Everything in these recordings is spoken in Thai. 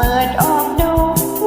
เปิดออกดู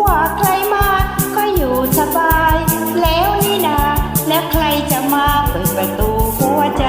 ว่าใครมาก็อยู่สบาย แล้วนี่นา และใครจะมาเปิดประตูหัวใจ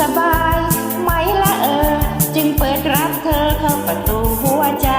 สบายไหมละเออ จึงเปิดรับเธอเข้าประตูหัวใจ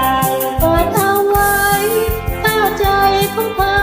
เปิดเอาไว้ถ้าใจของเธอ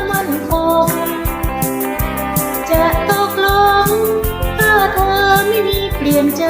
เปลี่ยนใจ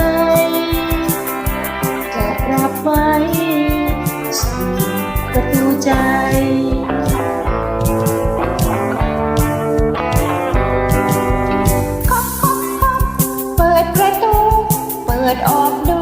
จะรับไว้สู่ประตูใจดออกดู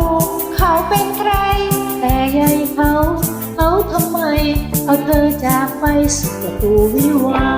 เขาเป็นใคร แต่ใหญ่เขา เขาทำไม เอาเธอจากไปสู่ประตูวิวา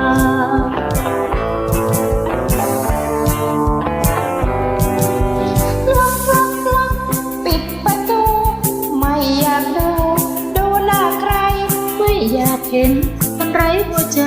เห็นคนไร้หัวใจ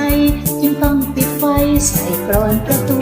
จึงต้องปิดไฟใส่กรอนประตู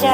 ใจ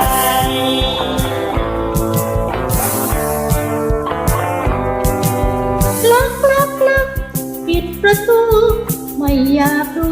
ล็อกล็อกล็อกปิดประตู ไม่อยากดู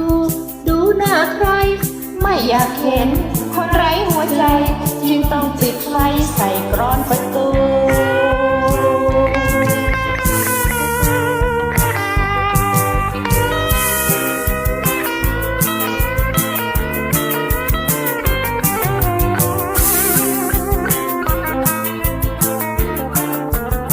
ดูหน้าใคร ไม่อยากเห็น คนไร้หัวใจ จึงต้องปิดไฟใส่กรอนประตู